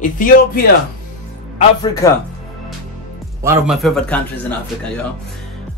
Ethiopia, Africa. One of my favorite countries in Africa, yo.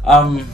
Um,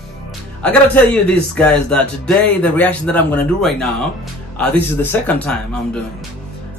I gotta tell you this, guys, that today the reaction that I'm gonna do right now, uh, this is the second time I'm doing.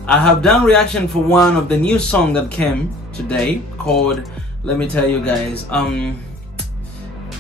I have done reaction for one of the new song that came today called. Let me tell you guys. Um,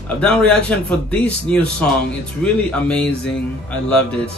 I've done reaction for this new song. It's really amazing. I loved it.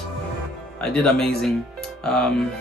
I did amazing. Um,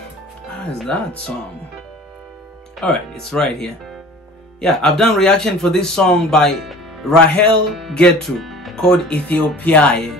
how is that song? All right, it's right here. Yeah, I've done reaction for this song by Rahel Getu called Ethiopia.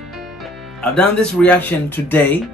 I've done this reaction today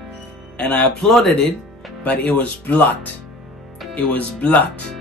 and I uploaded it, but it was blocked. It was blocked.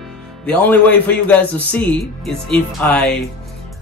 The only way for you guys to see is if I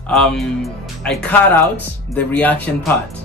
um, I cut out the reaction part.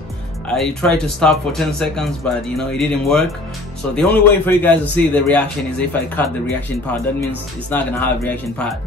I tried to stop for 10 seconds, but you know, it didn't work. So the only way for you guys to see the reaction is if I cut the reaction part. That means it's not gonna have reaction part.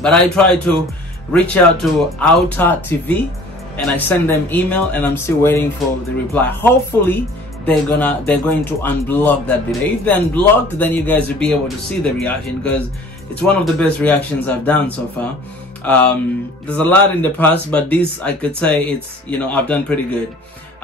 But I tried to reach out to Outer TV and I sent them email and I'm still waiting for the reply. Hopefully they're gonna they're going to unblock that video. If they unblocked, then you guys will be able to see the reaction because it's one of the best reactions I've done so far. Um, there's a lot in the past, but this I could say it's you know I've done pretty good.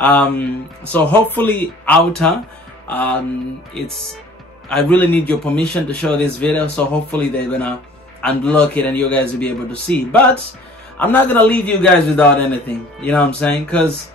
Um, so hopefully outer, um, it's I really need your permission to show this video. So hopefully they're gonna unblock it and you guys will be able to see. But I'm not gonna leave you guys without anything. You know what I'm saying? Cause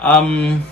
um,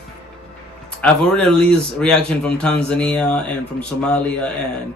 I've already released reaction from Tanzania and from Somalia and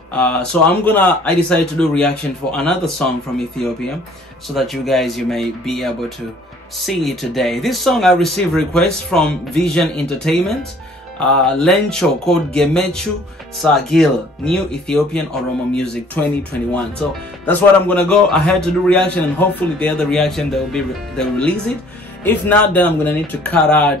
uh, so I'm gonna I decided to do reaction for another song from Ethiopia so that you guys you may be able to see it today. This song I received request from Vision Entertainment. Uh, Lencho called Gemechu Saglii, New Ethiopian Oromo Music 2021. So that's what I'm gonna go. I had to do reaction and hopefully the other reaction they'll be re- they'll release it. If not, then I'm gonna need to cut out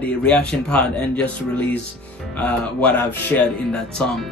the reaction part and just release uh, what I've shared in that song.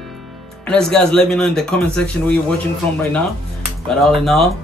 And guys, let me know in the comment section where you're watching from right now. But all in all,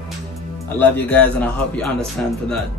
I love you guys and I hope you understand for that.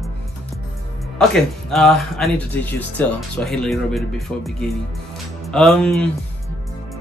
Okay, uh, I need to teach you still Swahili a little bit before beginning. Um,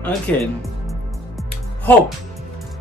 okay. Hope.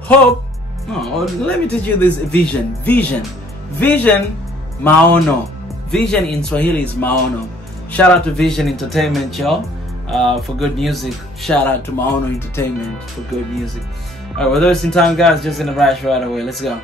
Hope. Oh, let me teach you this vision. Vision. Vision, maono. Vision in Swahili is maono. Shout out to Vision Entertainment, y'all uh, for good music. Shout out to Maono Entertainment for good music. All right, well, those in time, guys. Just gonna rush right away. Let's go.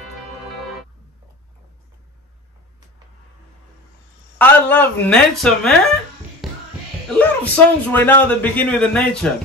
I love nature, man. Songs right now that begin with the nature.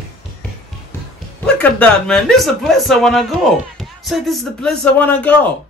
Look at that, man. This is the place I wanna go. Say, this is the place I wanna go.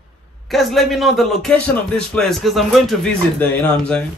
Guys, let me know the location of this place because I'm going to visit there. You know what I'm saying?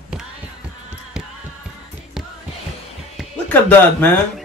Look at that, man.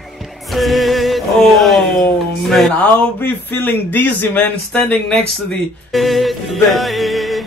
Oh man, I'll be feeling dizzy, man, standing next to the the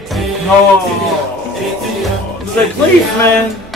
oh the cliff, man.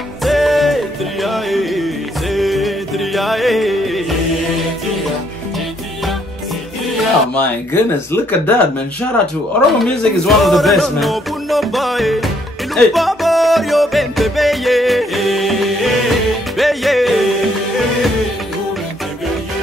Oh my goodness, look at that, man. Shout out to Oromo Music is one of the best, man. Hey.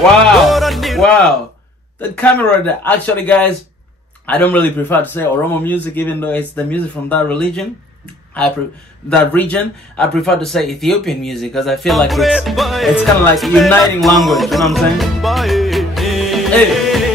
Wow, wow. The camera, that actually, guys, I don't really prefer to say Oromo music, even though it's the music from that religion. I pre- that region. I prefer to say Ethiopian music because I feel like it's it's kind of like uniting language. You know what I'm saying? Hey.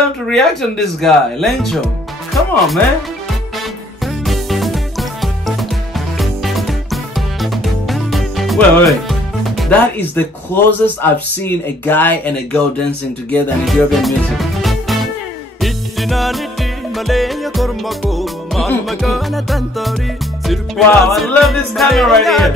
Time to react on this guy, Lencho. Come on, man. Wait, wait. That is the closest I've seen a guy and a girl dancing together in Ethiopian music. Wow, I love this camera right here.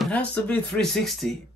It has to be 360.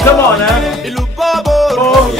Come on, man. Oh.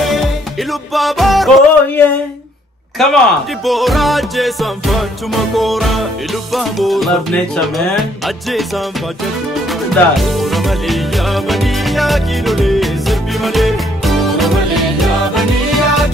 Come on. Love nature, man.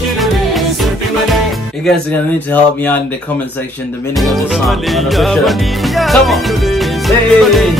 You guys are gonna need to help me out in the comment section. The meaning of the song. Come on. Hey.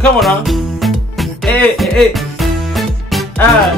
Come on now. Hey, hey, hey. Ah.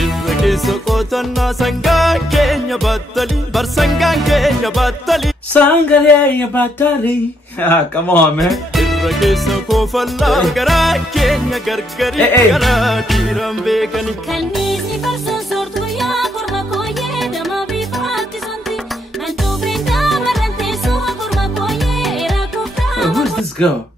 Irra keessa qotannaa sangaan keenya battali barsangaan keenya battali Sangalia Batali. Ah, come on, man. Irra keessa koofallaa garaa keenya gargari garaa dhiiraan beekani Kanniisni farsoon soortuu yaa korma kooyyee dama bifaatti sonti hantuu brindaa marranteessoo korma kooyyee era Wait, kooftaa. Oh, who's this girl?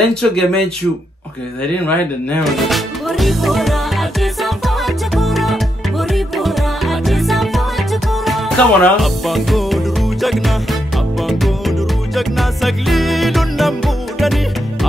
Lencho Gemechu. Okay, they didn't write the name of it. Borri boora ajjeesaan foo'acha koora. Borri boora ajjeesaan foo'acha koora. Come on now. abbaan koo duruu jagna abbaan koo duruu jagna saglii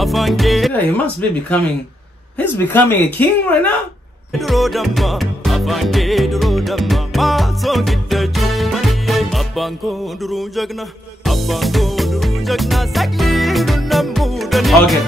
Yeah, he must be becoming. He's becoming a king right now. duroo damma afaan kee duroo damma maasoo giddachuu maniyee abbaan koo duruu jagna abbaan koo duruu jagna saglii lunnan muudani Okay.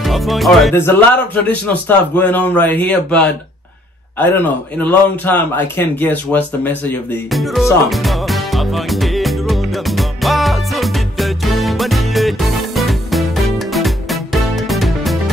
All right. There's a lot of traditional stuff going on right here, but I don't know. In a long time, I can't guess what's the message of the song.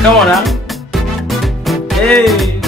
Come on now. Hey.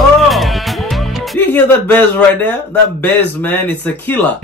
Oh. Do you hear that bass right there? That bass, man, it's a killer.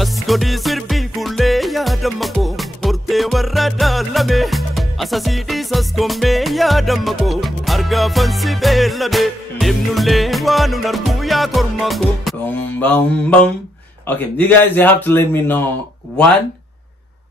as godhii sirbii kullee yaadamma koo hortee warra daalame asasii dhiisas kommee yaadamma koo argaafansi beellame deemnullee waan nun arguu yaa korma koo Boom, boom, boom. Okay, you guys, you have to let me know what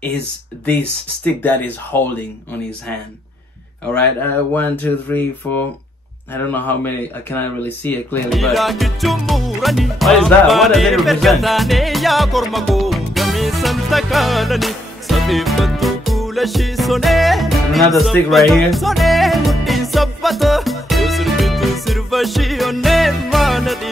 is this stick that is holding on his hand. All right, uh, one, two, three, four. I don't know how many. I cannot really see it clearly, but What is that? What does it represent? taanee yaa korma koo gameessan takaalani safeeffattu kuula shii sonee Another stick right here.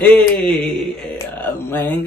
Hey, man,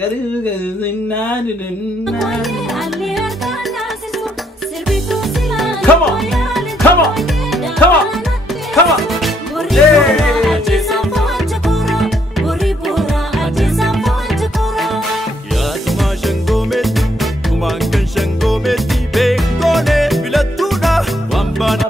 kooyyee allee harkaan naasisu. Sirbituu silaa Come on. Come on. Come on. Come on. Hey.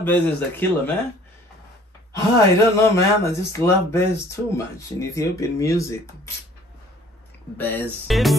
Bass is a killer, man. Ah, I don't know, man. I just love bass too much in Ethiopian music. Bass. What's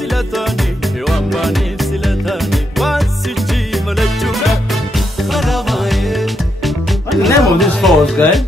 the name of this falls, guy?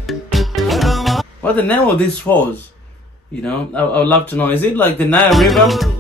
What's the name of this falls? You know, I, I would love to know. Is it like the Nile River?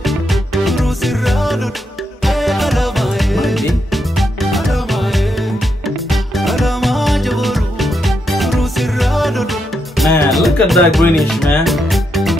Look at that greenish, man.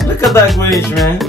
Look at that greenish, man.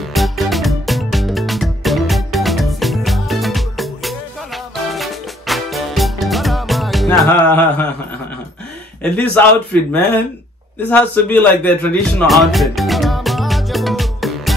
In this outfit, man, this has to be like their traditional outfit.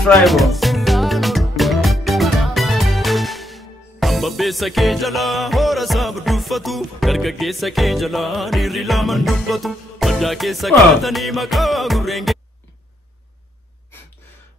Tribal. Maddaa keessa Wow. kaatanii maqaa gurreen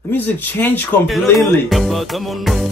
The music changed completely.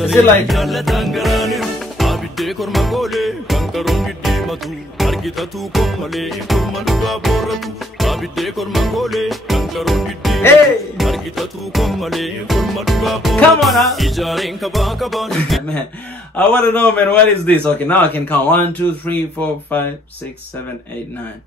Is it like- jaallataan garaaniru, abiddee korma goolee kan qaroon diddiimatu, argitatu kommalee korma dhugaa boorratu, abiddee korma goolee kan qaroon diddiimatu, Hey! argitatu kommalee korma dhugaa Come on boorratu, now. ijaareen kabaa kabaan. man, I want to know, man, what is this? Okay, now I can count. One, two, three, four, five, six, seven, eight, nine.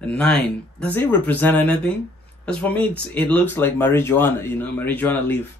The nine. Does it represent anything? Because for me, it's, it looks like marijuana, you know, marijuana leaf.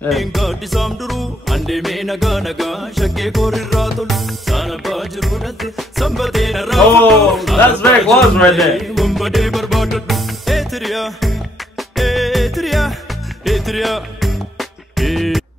Gaaddisaam duruu andeemee nagaa nagaa shakkee koorirraa tolu saana baa jiru dhatte sanbatee narraa Oh, that's very close right there.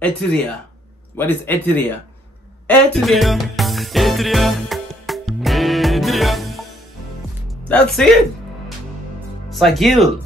Eteria. What is Eteria? Eteria. eetiriyaa eetiriyaa eetiriyaa That's it. It's like you.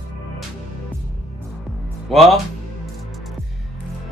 Well,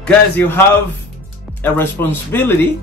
guys, you have a responsibility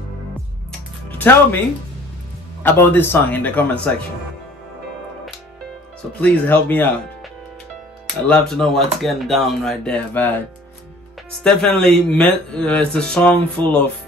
to tell me about this song in the comment section. So please help me out. I'd love to know what's getting down right there, but it's definitely uh, it's a song full of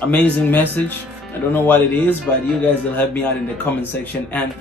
amazing message. I don't know what it is, but you guys will help me out in the comment section and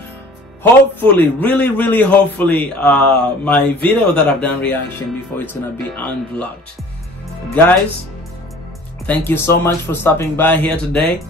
hopefully, really, really hopefully, uh, my video that I've done reaction before it's gonna be unblocked. Guys, thank you so much for stopping by here today.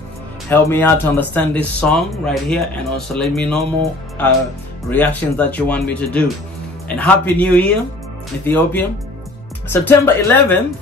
Help me out to understand this song right here, and also let me know more uh, reactions that you want me to do. And happy New Year, Ethiopia! September 11th,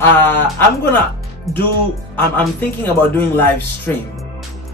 uh, I'm gonna do. I'm, I'm thinking about doing live stream.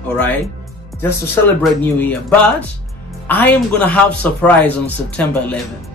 All right, just to celebrate New Year. But I am gonna have surprise on September 11th.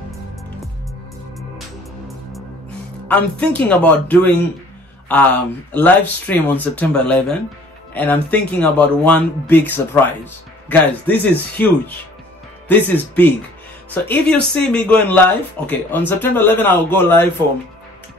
I'm thinking about doing um, live stream on September 11th, and I'm thinking about one big surprise, guys. This is huge. This is big. So if you see me going live, okay, on September 11th I'll go live for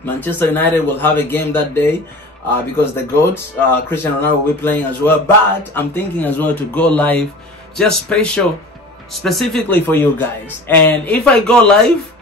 Manchester United. Will have a game that day. Uh, because the goats, uh, Cristiano Ronaldo will be playing as well. But I'm thinking as well to go live, just special, specifically for you guys. And if I go live,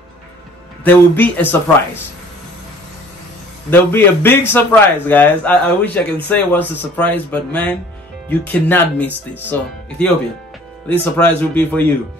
there will be a surprise. There will be a big surprise, guys. I, I wish I can say what's the surprise, but man, you cannot miss this. So, Ethiopia, this surprise will be for you.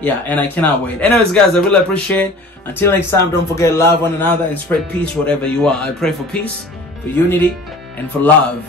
Yeah, and I cannot wait. Anyways, guys, I really appreciate. Until next time, don't forget love one another and spread peace wherever you are. I pray for peace, for unity, and for love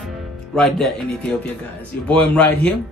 right there in Ethiopia, guys. Your boy, I'm right here.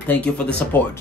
Thank you for the support.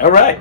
All right.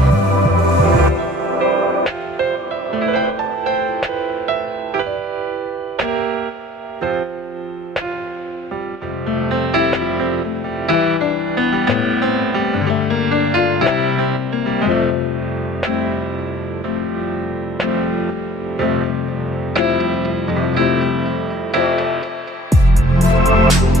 up.